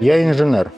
Я інженер.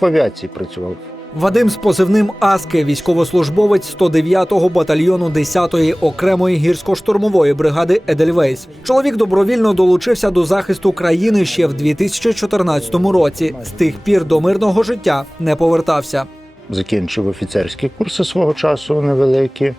В авіації працював. Вадим з позивним Аски, військовослужбовець 109-го батальйону 10-ї окремої гірсько-штурмової бригади Едельвейс. Чоловік добровільно долучився до захисту країни ще в 2014 році. З тих пір до мирного життя не повертався. Закінчив офіцерські курси свого часу невеликі.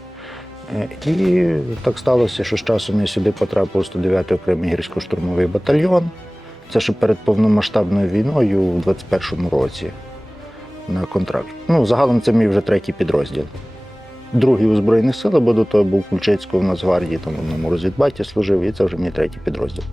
І так сталося, що з часом я сюди потрапив у 109-й окремий гірсько-штурмовий батальйон. Це ще перед повномасштабною війною у 21-му році на контракт. Ну, загалом це мій вже третій підрозділ. Другий у Збройних силах, бо до того був в Кульчицькому в Нацгвардії, там в одному розвідбаті служив, і це вже мій третій підрозділ.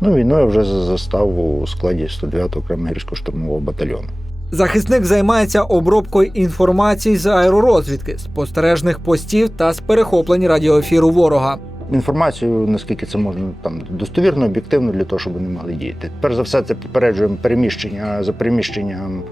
Ну, війну я вже застав у складі 109-го окремого гірсько-штурмового батальйону. Захисник займається обробкою інформації з аеророзвідки, спостережних постів та з перехоплень радіоефіру ворога. Інформацію, наскільки це можна там достовірно, об'єктивно для того, щоб вони могли діяти. Перш за все, це попереджуємо переміщення за переміщенням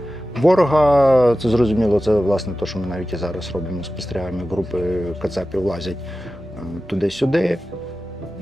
ворога. Це зрозуміло, це власне те, що ми навіть і зараз робимо. Спостерігаємо групи кацапів лазять е, туди-сюди.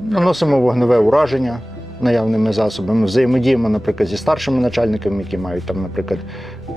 Наносимо вогневе ураження наявними засобами, взаємодіємо, наприклад, зі старшими начальниками, які мають там, наприклад,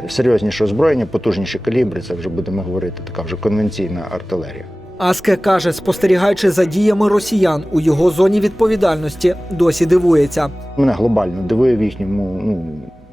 серйозніше озброєння, потужніші калібри. Це вже будемо говорити, така вже конвенційна артилерія. Аске каже, спостерігаючи за діями росіян у його зоні відповідальності, досі дивується. Мене глобально дивує в їхньому, ну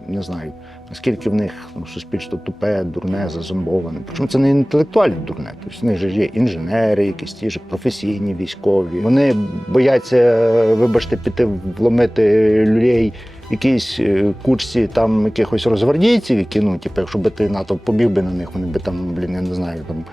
не знаю, наскільки в них ну, суспільство тупе, дурне, зазомбоване. Причому це не інтелектуальне дурне. Тобто в них же є інженери, якісь ті ж професійні, військові. Вони бояться, вибачте, піти вломити людей. Якійсь е, кучці там якихось розгвардійців, які, ну, типу, якщо би ти НАТО побіг би на них, вони би там, блін, я не знаю, там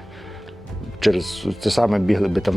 через це саме бігли би там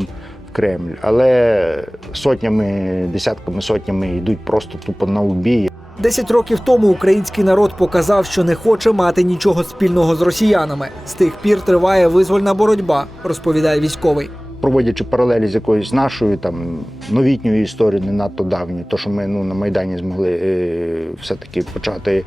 в Кремль. Але сотнями, десятками, сотнями йдуть просто тупо на убій. Десять років тому український народ показав, що не хоче мати нічого спільного з росіянами. З тих пір триває визвольна боротьба, розповідає військовий. Проводячи паралелі з якоюсь нашою там новітньою історією, не надто давньою, то що ми ну, на Майдані змогли е, все-таки почати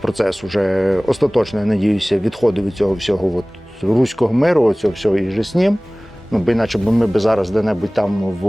процес уже остаточно, я надіюся, відходу від цього всього от, руського миру, цього всього і же з ним. Ну, бо іначе б ми б зараз де-небудь там в,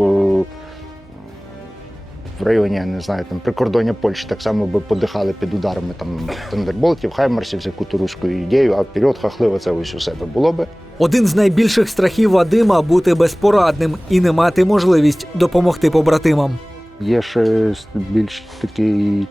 в районі, я не знаю, там прикордоння Польщі так само би подихали під ударами там Тандерболтів, Хаймарсів з яку-то руську ідею, а вперед хахливо це ось у себе було би. Один з найбільших страхів Вадима бути безпорадним і не мати можливість допомогти побратимам. Є ще більш такий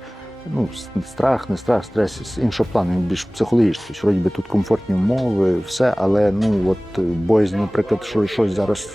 ну, страх, не страх, стрес іншого плану, більш психологічний. Вроді би тут комфортні умови, все, але ну от боязнь, наприклад, що щось зараз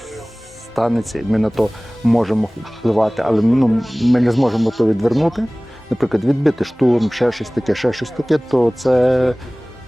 станеться, ми на то можемо впливати, але ну, ми не зможемо то відвернути. Наприклад, відбити штурм, ще щось таке, ще щось таке, то це,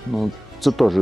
ну, це теж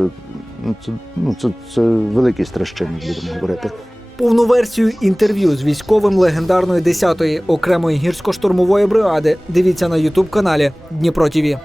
ну, це, ну, це, це великий стрес будемо говорити. Повну версію інтерв'ю з військовим легендарної 10-ї окремої гірсько-штурмової бригади дивіться на ютуб каналі Дніпро ТІВІ.